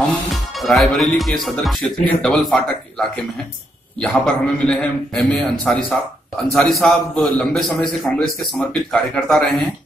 हम रायबरेली के सदर क्षेत्र के डबल फाटक इलाके में हैं। यहाँ पर हमें मिले हैं एम ए अंसारी साहब। अंसारी साहब लंबे समय से कांग्रेस के समर्पित कार्यकर्ता रहे हैं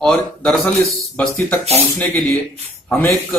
और दरअसल इस बस्ती तक पहुँचने के लिए हमें एक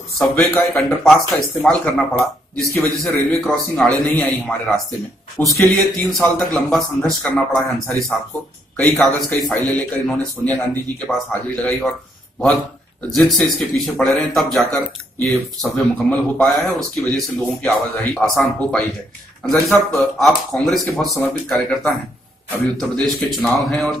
सबवे का, एक अंडरपास का इस्तेमाल करना पड़ा, जिसकी वजह से रेलवे क्रॉसिंग आड़े नहीं आई हमारे रास्ते में। उसके लिए तीन साल तक लंबा संघर्ष करना पड़ा है अंसारी साहब को। कई कागज़, कई फाइलें लेकर इन्होंने सोनिया गांधी जी के पास हाजिरी लगाई और बहुत जिद से इसके पीछे पड़े रहे। तब जाकर ये सभ्य मुकम्मल हो पाया है और उसकी वजह से लोगों की आवाजाही आसान हो पाई है। अंसारी साहब, आप कांग्रेस के बहुत समर्पित कार्यकर्ता हैं। अभी उत्तर प्रदेश के चुनाव हैं और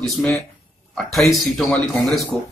जिसमें 28 सीटों वाली कांग्रेस को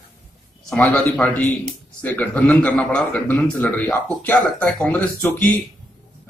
समाजवादी पार्टी से गठबंधन करना पड़ा और गठबंधन से लड़ रही है। आपको क्या लगता है कांग्रेस जो कि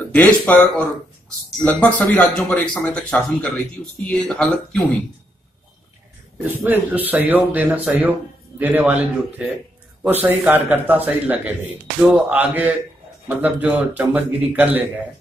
देश पर और लगभग सभी राज्यों पर एक समय तक शासन कर रही थी, उसकी ये हालत क्यों हुई? इसमें जो सहयोग देना, सहयोग देने वाले जो थे वो सही कार्यकर्ता सही लगे नहीं। जो आगे मतलब जो चम्मचगिरी कर ले गए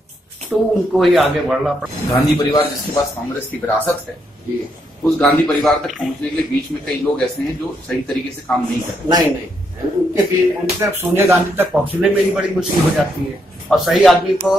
तो उनको ही आगे बढ़ना पड़ा गांधी परिवार जिसके पास कांग्रेस की विरासत है ये उस गांधी परिवार तक पहुँचने के लिए बीच में कई लोग ऐसे हैं जो सही तरीके से काम नहीं कर नहीं नहीं। उनके उनके सोनिया गांधी तक पहुँचने में ही बड़ी मुश्किल हो जाती है। और सही आदमी को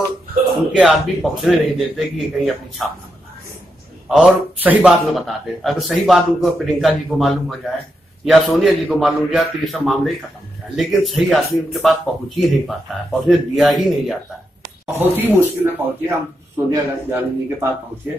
उनके आदमी पहुँचने नहीं देते कि ये कहीं अपनी छाप न बनाए। और सही बात न बताते अगर सही बात उनको प्रियंका जी को मालूम हो जाए या सोनिया जी को मालूम जाए तो ये सब मामले ही खत्म हो जाए लेकिन सही आदमी उनके पास पहुँच ही नहीं पाता है, पहुँचने दिया ही नहीं जाता है। बहुत ही मुश्किल में पहुँचे, हम सोनिया गांधी जी के पास पहुँचे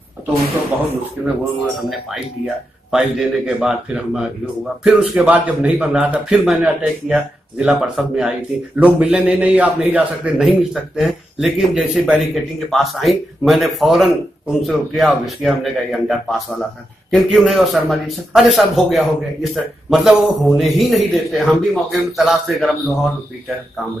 तो उनको बहुत मुश्किल में वो हमने फ़ाइल दिया। फ़ाइल देने के बाद फिर हम ये हुआ। फिर उसके बाद जब नहीं बन रहा था, फिर मैंने अटैक किया। जिला परिषद में आई थी। लोग मिलने नहीं नहीं, आप नहीं जा सकते, नहीं मिल सकते हैं। लेकिन जैसे बैरिकेटिंग के पास आई, मैंने फ़ौरन उनसे किया और किया हमने कहा अंडर पास वाला था। किन क्यों नहीं? और शर्मा जी से, अरे सब हो गया हो गया। इस तरह। मतलब वो होने ही नहीं देते। हम भी मौके में तलाश से गर्म लोहा पीटर काम हो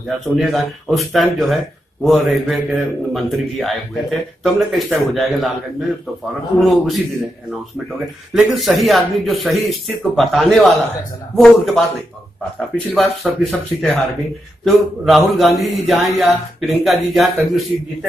जाए। सोनिया गांधी उस टाइम जो है, वो रेलवे के मंत्री जी आए हुए थे। तो हमने किस टाइम हो जाएगा लालगंज में तो फ़ौरन उसी दिन अनाउंसमेंट हो गया लेकिन सही आदमी जो सही स्थिति को बताने वाला है, वो उनके पास नहीं पाता पिछली बार सब सब सीटें हार गई। तो राहुल गांधी जी जाए या प्रियंका जी जाए तभी सीट जीते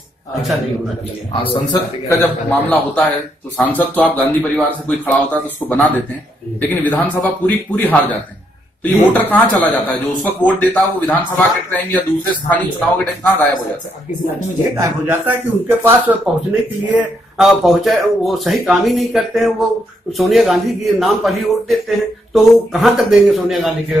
ऐसा नहीं होना हाँ संसद का जब मामला होता है तो सांसद तो आप गांधी परिवार से कोई खड़ा होता है तो उसको बना देते हैं। लेकिन विधानसभा पूरी पूरी हार जाते हैं। तो ये वोटर कहाँ चला जाता है? जो उस वक्त वोट देता है वो विधानसभा के टाइम या दूसरे स्थानीय चुनाव के टाइम कहाँ गायब हो जाता है? ये गायब हो जाता है कि उनके पास पहुँचने के लिए पहुँचे वो सही काम ही नहीं करते हैं वो सोनिया गांधी के नाम पर ही वोट देते हैं। तो कहाँ तक देंगे सोनिया गांधी के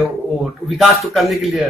वोट? विकास तो करने के लिए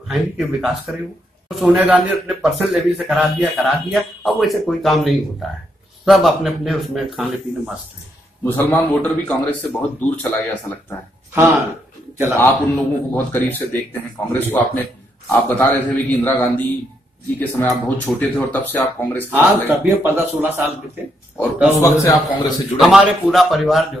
है कि विकास करे वो? सोनिया गांधी अपने पर्सनल लेवल से करा दिया करा दिया अब वैसे कोई काम नहीं होता है। सब अपने अपने उसमें खाने पीने मस्त है। मुसलमान वोटर भी कांग्रेस से बहुत दूर चला गया ऐसा लगता है। हाँ। चला। आप उन लोगों को बहुत करीब से देखते हैं। कांग्रेस को आपने आप बता रहे थे भी कि इंदिरा गांधी जी के समय आप बहुत छोटे थे और तब से आप कांग्रेस हाँ पंद्रह सोलह साल के थे। और उस वक्त से आप कांग्रेस से जुड़े हमारे पूरा परिवार जो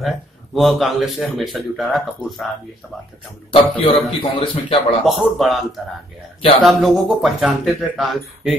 है वो कांग्रेस से हमेशा जुटा रहा कपूर साहब ये सब आते थे हम लोग। तब की और अब की कांग्रेस में क्या बड़ा? बहुत बड़ा अंतर आ गया। है क्या? तब लोगों को पहचानते थे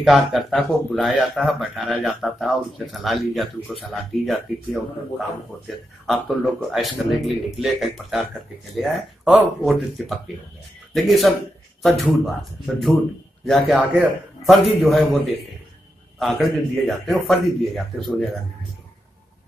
कार्यकर्ता को बुलाया जाता है बैठाया जाता था उनसे सलाह ली जाती उनको सलाह दी जाती थी और उनको काम होते थे। अब तो लोग ऐश करने के लिए निकले कहीं प्रचार करके चले आए और वोट के पक्के हो गए। लेकिन सब सब झूठ बात है सब झूठ। जाके आके फर्जी जो है वो देते हैं। आंकड़े जो दिए जाते हैं वो फर्जी दिए जाते हैं सोनिया गांधी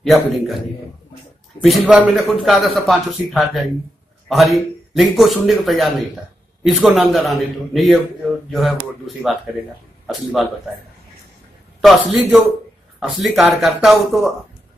या प्रियंका जी पिछली बार मैंने खुद कहा था, सब पाँचों सीट हार जाएँगी। हारी, लेकिन कोई सुनने को तैयार नहीं था। इसको नंदर आने दो नहीं, ये जो है वो दूसरी बात करेगा, असली बात बताएगा। तो असली जो, असली कार्यकर्ता, वो तो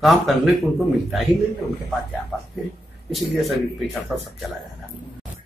काम करने को, उनको मिलता ही नहीं तो उनके पास जा पाते इसीलिए सभी पिछड़ता सब चला जा रहा है।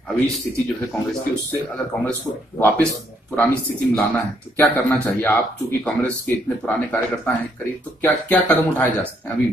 अभी स्थिति जो है कांग्रेस की, उससे अगर कांग्रेस को वापस पुरानी स्थिति में लाना है तो क्या करना चाहिए? आप चूँकि कांग्रेस के इतने पुराने कार्यकर्ता हैं करीब तो क्या क्या कदम उठाए जा सकते हैं अभी?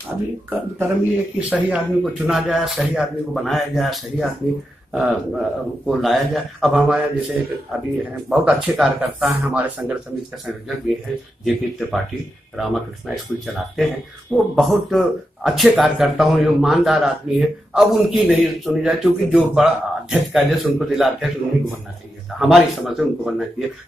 अभी कर्म ये कि सही आदमी को चुना जाए, सही आदमी को बनाया जाए, सही आदमी को लाया जाए। अब हमारे जैसे अभी है, बहुत अच्छे कार्यकर्ता हैं, हमारे संघर्ष समिति के संयोजक भी हैं, जेपी त्रिपाठी, रामाकृष्णा स्कूल चलाते हैं। वो बहुत अच्छे कार्यकर्ता हूँ ईमानदार आदमी है। अब उनकी नहीं सुनी जाए, क्योंकि जो बड़ा अध्यक्ष का जैसे उनको जिला अध्यक्ष उन्हीं को बनना चाहिए। हमारी समझ से उनको बनना चाहिए।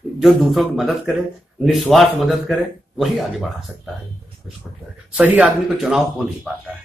जो दूसरों की मदद करे, निस्वार्थ मदद करे, वही आगे बढ़ा सकता है। उसको सही आदमी को चुनाव हो नहीं पाता है।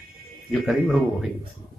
जो करीब है वो वही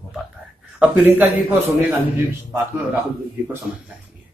हो पाता है। अब प्रियंका जी को सोनिया गांधी जी बात में राहुल जी को समझना चाहिए।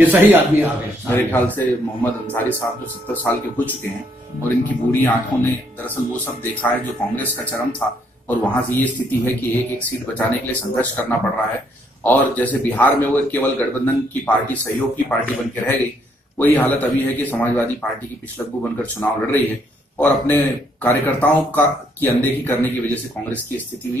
ये सही आदमी आ गए। मेरे ख्याल से मोहम्मद अंसारी साहब जो सत्तर साल के हो चुके हैं और इनकी बूढ़ी आँखों ने दरअसल वो सब देखा है जो कांग्रेस का चरम था और वहाँ से ये स्थिति है कि एक एक सीट बचाने के लिए संघर्ष करना पड़ रहा है। और जैसे बिहार में वो केवल गठबंधन की पार्टी, सहयोग की पार्टी बन के रह गई, वही हालत अभी है कि समाजवादी पार्टी की पिछलग्गू बनकर चुनाव लड़ रही है और अपने कार्यकर्ताओं का, की अनदेखी करने की वजह से कांग्रेस की स्थिति हुई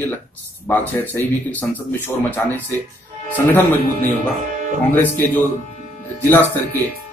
है। बात शायद सही भी कि संसद में शोर मचाने से संगठन मज़बूत नहीं होगा। कांग्रेस के जो जिला स्तर के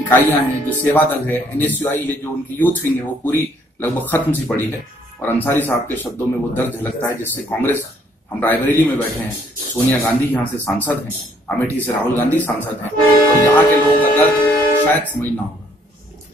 इकाइयाँ हैं, जो सेवा दल है, एनएसयूआई है, जो उनकी यूथ विंग है, वो पूरी लगभग खत्म सी पड़ी है। और अंसारी साहब के शब्दों में वो दर्द झलकता है जिससे कांग्रेस हम रायबरेली में बैठे हैं। सोनिया गांधी यहाँ से सांसद हैं, अमेठी से राहुल गांधी सांसद हैं। और यहाँ के लोगों का दर्द शायद समझना होगा।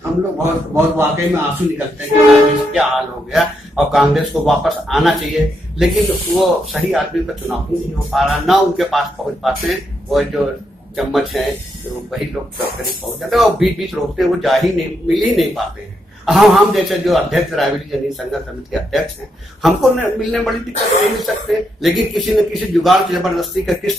हम लोग बहुत बहुत वाकई में आँसू निकलते हैं कि कांग्रेस क्या हाल हो गया और कांग्रेस को वापस आना चाहिए। लेकिन वो सही आदमी का चुनाव नहीं हो पा रहा, ना उनके पास पहुँच पाते हैं। वो जो चम्मच है तो वही लोग पहुँच जाते हैं और बीच बीच रोकते हैं, वो जा ही नहीं, मिल ही नहीं पाते हैं। हम हम जैसे जो अध्यक्ष रायबली जनी संघर्ष समिति के अध्यक्ष हैं हमको मिलने बड़ी दिक्कत नहीं मिल सकते। लेकिन किसी न किसी जुगाड़ ज़बरदस्ती का किस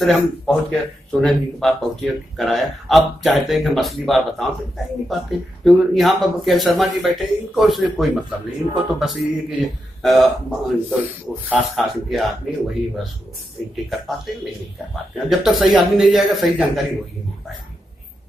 तरह हम पहुँच के सोने जी के पास पहुँचे कराया। अब चाहते हैं कि हम असली बार बताओ तो बता ही नहीं पाते। तो यहाँ पर के शर्मा जी बैठे इनको इससे कोई मतलब नहीं। इनको तो बस ये कि खास खास इनके आदमी वही बस एंट्री कर पाते नहीं, नहीं कर पाते जब तक सही आदमी नहीं जाएगा सही जानकारी हो ही नहीं पाएगी।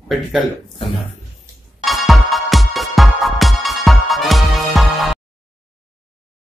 प्रैक्टिकल समझा